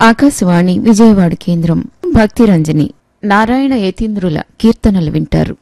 ఆకాశవాణి విజయవాడ కేంద్రం. భక్తిరంజని నారాయణ యతీంద్రుల కీర్తనలు వింటారు.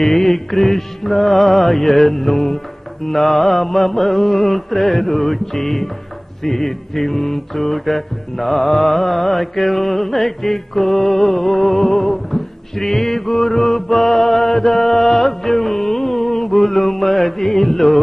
శ్రీకృష్ణాయను నామమంత్రరుచి సిద్ధించుట నాకటికో శ్రీ గురు పాదాబ్జుంబులు మదిలో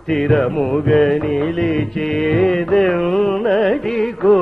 స్థిరముగ నిలిచేదెన్నటికో. నటికో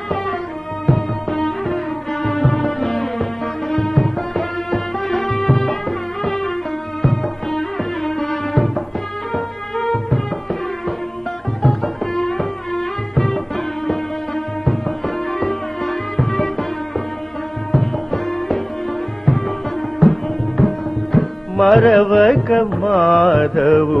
మరవక మాధవు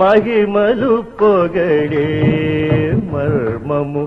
మహిమలు పొగడే మర్మము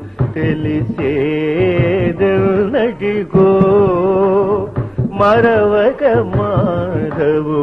తెలిసేదనటిగో మరవక మాధవు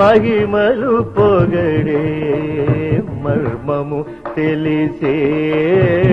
మహిమలు పొగడే మర్మము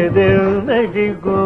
తెలిసేదనటిగో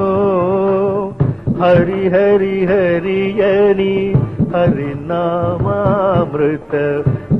హరి హరి హరి అని హరినామామృత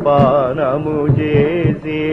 పానము చేసేదెన్నటికో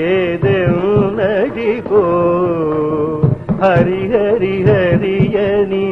హరి హరి హరియని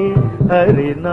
హరినామామృత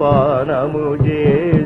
పానము చేసేదెన్నటికో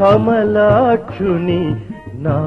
కమలాక్షుని నా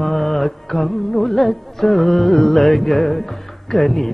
కన్నుల చల్లగా కని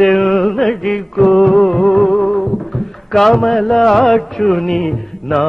సేవించేదెన్నటికో కమలాక్షుని నా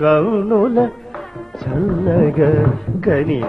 కన్నుల చల్లగా కని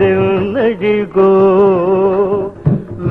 సేవించేదెన్నటిగో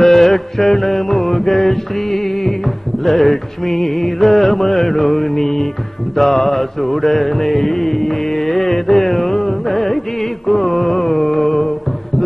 లక్షణముగ శ్రీ లక్ష్మీ రమణుని దాసుడనయ్యేదెన్నటిగో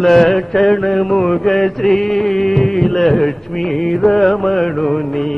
లక్షణముగ శ్రీ లక్ష్మీ రమణుని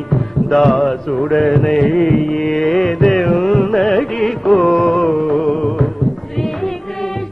దాసుడనయ్యేదెన్నటిగో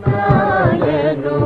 శ్రీకృష్ణాయను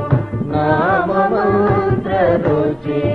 నామమంత్రరుచి సిద్ధించుట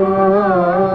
có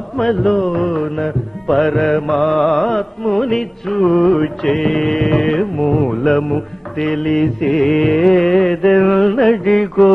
ఆత్మలోన పరమాత్ముని చూచే మూలము తెలిసేదెన్నటికో.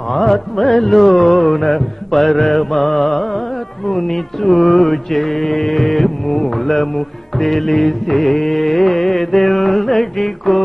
ఆత్మలోన పరమాత్ముని చూచే మూలము తెలిసేదెన్నటికో.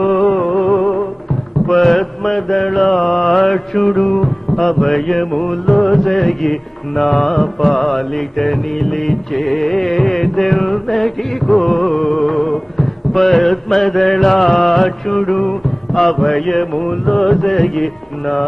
పద అభయములో జగి నా పాలిట నిలిచేదెన్నటికో పద్మదళాక్షుడు అభయములో జగి నా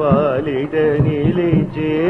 పాలిట నిలిచే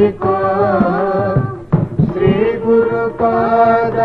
మాకెన్నటికో శ్రీ గురు పాదాజంబులు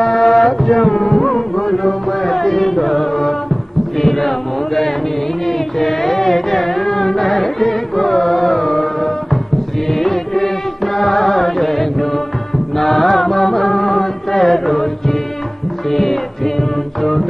మదిలో స్థిరముగని చేదనటికో శ్రీకృష్ణాయను నామమంతరుచి సిద్ధించుట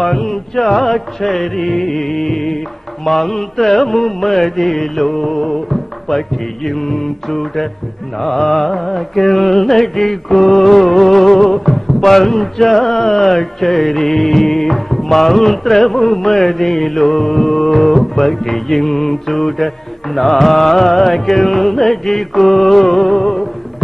పంచాక్షరి మంత్రము మదిలో పఠించుట నాకెన్నటికో. పంచాక్షరి మంత్రము మదిలో పఠించుట నాకెన్నటికో.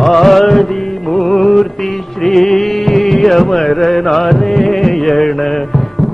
ఆదిమూర్తి శ్రీ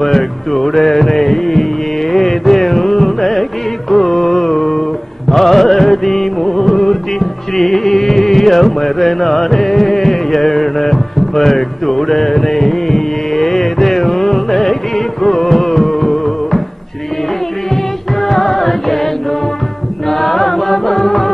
అమర నారాయణ భక్తుడనయ్యేదెన్నగికో ఆదిమూర్తి శ్రీ అమర నారాయణ భక్తుడనయ్యేదెన్నగికో శ్రీకృష్ణాయను నామమంతరుచి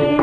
సిద్ధించుట